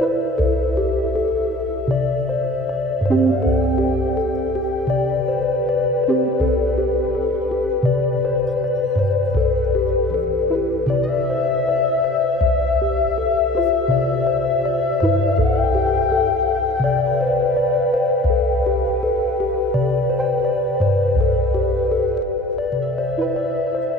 Música